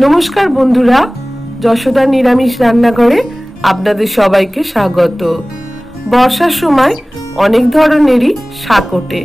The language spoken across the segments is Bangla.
নমস্কার বন্ধুরা, যশোদা নিরামিষ রান্নাঘরে আপনাদের সবাইকে স্বাগত। বর্ষার সময় অনেক ধরনেরই শাক ওঠে।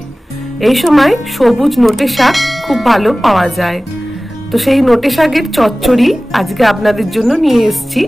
এই সময় সবুজ নোটে শাক খুব ভালো পাওয়া যায়। তো সেই নোটে শাকের চচ্চড়ি আজকে আপনাদের জন্য নিয়ে এসেছি।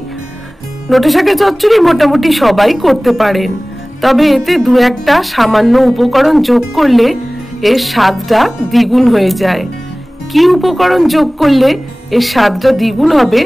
নোটে শাকের চচ্চড়ি মোটামুটি সবাই করতে পারেন। তবে এতে দু একটা সামান্য উপকরণ যোগ করলে এর স্বাদটা দ্বিগুণ হয়ে যায়। কি উপকরণ যোগ করলে এর স্বাদটা দ্বিগুণ হবে।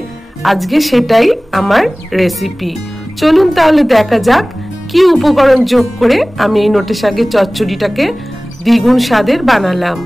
আজকে সেটাই আমার রেসিপি চলুন তাহলে দেখা যাক কি উপকরণ যোগ করে আমি এই নোটে শাকের চচ্চড়িটাকে দ্বিগুণ স্বাদের বানালাম।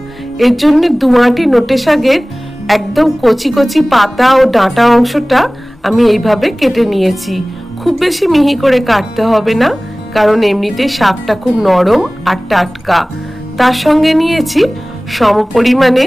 এর জন্য দুয়াটি নোটে শাকের একদম কচি কচি পাতা ও ডাঁটা অংশটা আমি এইভাবে কেটে নিয়েছি। খুব বেশি মিহি করে কাটতে হবে না, কারণ এমনিতে শাকটা খুব নরম আর টাটকা। তার সঙ্গে নিয়েছি সমপরিমাণে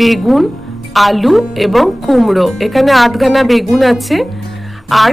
বেগুন আলু এবং কুমড়ো। এখানে আধগানা বেগুন আছে আর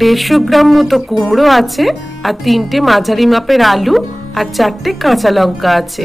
দেড়শো গ্রাম মতো কুমড়ো আছে আর তিনটে মাঝারি মাপের আলু আর চারটে কাঁচা লঙ্কা আছে।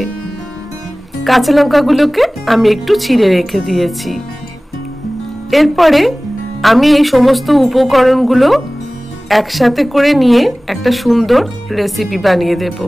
কাঁচা লঙ্কাগুলোকে আমি একটু ছিঁড়ে রেখে দিয়েছি। এরপরে আমি এই সমস্ত উপকরণগুলো একসাথে করে নিয়ে একটা সুন্দর রেসিপি বানিয়ে দেব।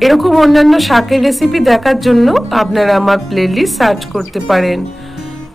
এরকম অন্যান্য শাকের রেসিপি দেখার জন্য আপনারা আমার প্লেলিস্ট সার্চ করতে পারেন।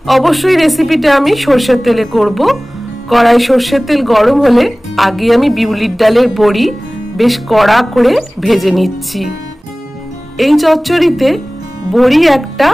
অবশ্যই রেসিপিটা আমি সর্ষের তেলে করব। কড়াই সর্ষের তেল গরম হলে আগে আমি বিউলির ডালের বড়ি বেশ কড়া করে ভেজে নিচ্ছি। এই চচ্চড়িতে বড়ি একটা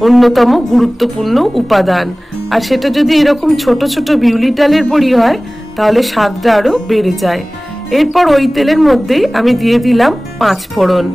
অন্যতম গুরুত্বপূর্ণ উপাদান। আর সেটা যদি এরকম ছোট ছোট বিউলি ডালের বড়ি হয়, তাহলে স্বাদটা আরও বেড়ে যায়। এরপর ওই তেলের মধ্যেই আমি দিয়ে দিলাম পাঁচ ফোড়ন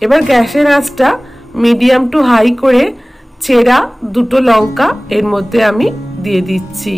এবার গ্যাসের আঁচটা মিডিয়াম টু হাই করে চেরা, দুটো লঙ্কা এর মধ্যে আমি দিয়ে দিচ্ছি।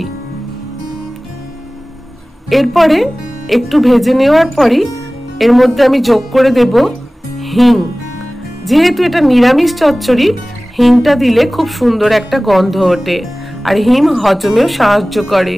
এরপরে একটু ভেজে নেওয়ার পরই এর মধ্যে আমি যোগ করে দেব হিং। যেহেতু এটা নিরামিষ চচ্চড়ি, হিংটা দিলে খুব সুন্দর একটা গন্ধ ওঠে আর হিম হজমেও সাহায্য করে।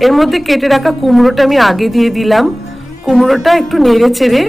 এর মধ্যে কেটে রাখা কুমড়োটা আমি আগে দিয়ে দিলাম। কুমড়োটা একটু নেড়ে চেড়ে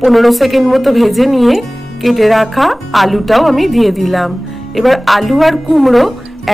পনেরো সেকেন্ড মতো ভেজে নিয়ে কেটে রাখা আলুটাও আমি দিয়ে দিলাম। এবার আলু আর কুমড়ো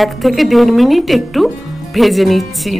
এক থেকে দেড় মিনিট একটু ভেজে নিচ্ছি।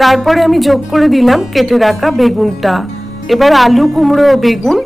তারপরে আমি যোগ করে দিলাম কেটে রাখা বেগুনটা। এবার আলু, কুমড়ো ও বেগুন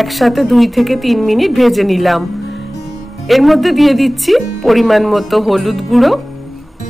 একসাথে দুই থেকে তিন মিনিট ভেজে নিলাম। এর মধ্যে দিয়ে দিচ্ছি পরিমাণ মতো হলুদ গুঁড়ো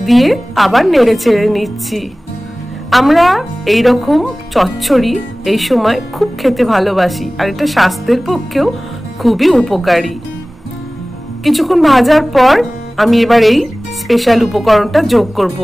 দিয়ে আবার নেড়ে চেড়ে নিচ্ছি। আমরা এই রকম চচ্চড়ি এই সময় খুব খেতে ভালোবাসি আর এটা স্বাস্থ্যের পক্ষেও খুবই উপকারী। কিছুক্ষণ ভাজার পর আমি এবার এই স্পেশাল উপকরণটা যোগ করব।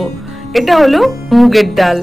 এটা হলো মুগের ডাল।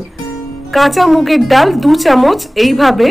কাঁচা মুগের ডাল দু চামচ এইভাবে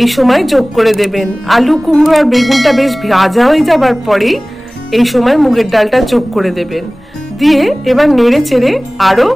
এই সময় যোগ করে দেবেন। আলু, কুমড়ো আর বেগুনটা বেশ ভাজা হয়ে যাবার পরেই এই সময় মুগের ডালটা যোগ করে দেবেন। দিয়ে এবার নেড়ে চেড়ে আরও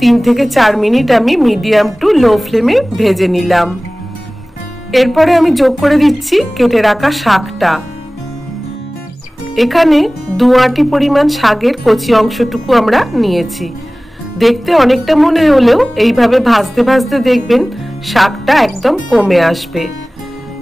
তিন থেকে চার মিনিট আমি মিডিয়াম টু লো ফ্লেমে ভেজে নিলাম। এরপরে আমি যোগ করে দিচ্ছি কেটে রাখা শাকটা। এখানে দু আটি পরিমাণ শাকের কচি অংশটুকু আমরা নিয়েছি। দেখতে অনেকটা মনে হলেও এইভাবে ভাজতে ভাজতে দেখবেন শাকটা একদম কমে আসবে।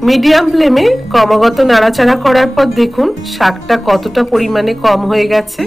মিডিয়াম ফ্লেমে ক্রমাগত নাড়াচাড়া করার পর দেখুন শাকটা কতটা পরিমাণে কম হয়ে গেছে।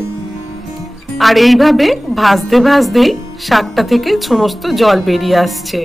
আর এইভাবে ভাজতে ভাজতেই শাকটা থেকে সমস্ত জল বেরিয়ে আসছে।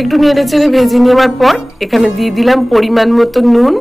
একটু নেড়ে চেড়ে ভেজে নেওয়ার পর এখানে দিয়ে দিলাম পরিমাণ মতো নুন।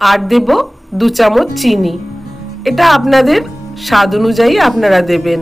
আর দেব দু চামচ চিনি। এটা আপনাদের স্বাদ অনুযায়ী আপনারা দেবেন।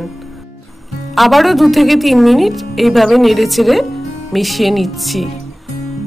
আবারও দু থেকে তিন মিনিট এইভাবে নেড়ে চেড়ে মিশিয়ে নিচ্ছি।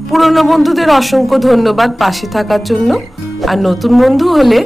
পুরনো বন্ধুদের অসংখ্য ধন্যবাদ পাশে থাকার জন্য। আর নতুন বন্ধু হলে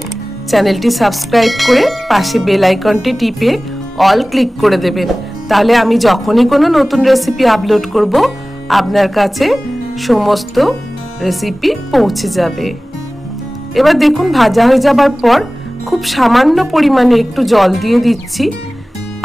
চ্যানেলটি সাবস্ক্রাইব করে পাশে বেল আইকনটি টিপে অল ক্লিক করে দেবেন। তাহলে আমি যখনই কোনো নতুন রেসিপি আপলোড করব, আপনার কাছে সমস্ত রেসিপি পৌঁছে যাবে। এবার দেখুন, ভাজা হয়ে যাবার পর খুব সামান্য পরিমাণে একটু জল দিয়ে দিচ্ছি।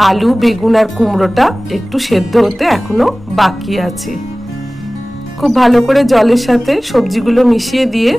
আলু, বেগুন আর কুমড়োটা একটু সেদ্ধ হতে এখনও বাকি আছে। খুব ভালো করে জলের সাথে সবজিগুলো মিশিয়ে দিয়ে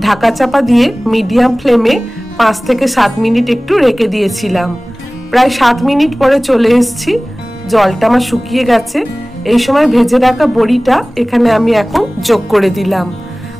ঢাকা চাপা দিয়ে মিডিয়াম ফ্লেমে পাঁচ থেকে সাত মিনিট একটু রেখে দিয়েছিলাম। প্রায় সাত মিনিট পরে চলে এসেছি। জলটা আমার শুকিয়ে গেছে। এই সময় ভেজে রাখা বড়িটা এখানে আমি এখন যোগ করে দিলাম।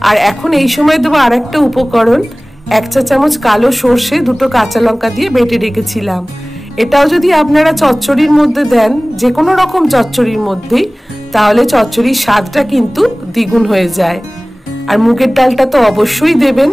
আর এখন এই সময় দেবো আর একটা উপকরণ। এক চা চামচ কালো সর্ষে, দুটো কাঁচা লঙ্কা দিয়ে বেটে রেখেছিলাম। এটাও যদি আপনারা চচ্চড়ির মধ্যে দেন যে কোনো রকম চচ্চড়ির মধ্যেই, তাহলে চচ্চড়ির স্বাদটা কিন্তু দ্বিগুণ হয়ে যায়। আর মুগের ডালটা তো অবশ্যই দেবেন।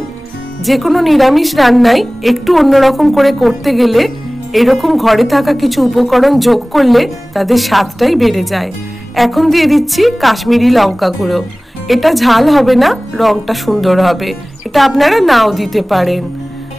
যে কোনো নিরামিষ রান্নায় একটু অন্যরকম করে করতে গেলে, এরকম ঘরে থাকা কিছু উপকরণ যোগ করলে তাদের স্বাদটাই বেড়ে যায়। এখন দিয়ে দিচ্ছি কাশ্মীরি লঙ্কা গুঁড়ো। এটা ঝাল হবে না, রংটা সুন্দর হবে। এটা আপনারা নাও দিতে পারেন।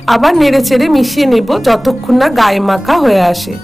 আবার নেড়ে চেড়ে মিশিয়ে নেব যতক্ষণ না গায়ে মাখা হয়ে আসে।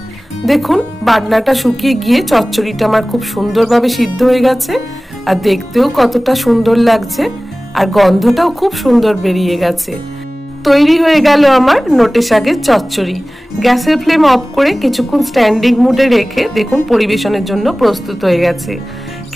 দেখুন, বাটনাটা শুকিয়ে গিয়ে চচ্চড়িটা আমার খুব সুন্দরভাবে সিদ্ধ হয়ে গেছে আর দেখতেও কতটা সুন্দর লাগছে। আর গন্ধটাও খুব সুন্দর বেরিয়ে গেছে। তৈরি হয়ে গেল আমার নোটে শাকের চচ্চড়ি। গ্যাসের ফ্লেম অফ করে কিছুক্ষণ স্ট্যান্ডিং মুডে রেখে দেখুন পরিবেশনের জন্য প্রস্তুত হয়ে গেছে।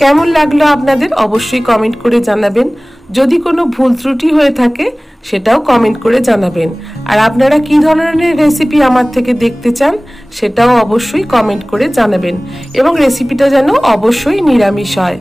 কেমন লাগল আপনাদের অবশ্যই কমেন্ট করে জানাবেন। যদি কোনো ভুল ত্রুটি হয়ে থাকে, সেটাও কমেন্ট করে জানাবেন। আর আপনারা কি ধরনের রেসিপি আমার থেকে দেখতে চান, সেটাও অবশ্যই কমেন্ট করে জানাবেন এবং রেসিপিটা যেন অবশ্যই নিরামিষ হয়।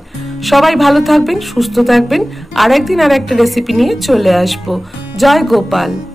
সবাই ভালো থাকবেন, সুস্থ থাকবেন। আর একদিন আর একটা রেসিপি নিয়ে চলে আসব। जय गोपाल।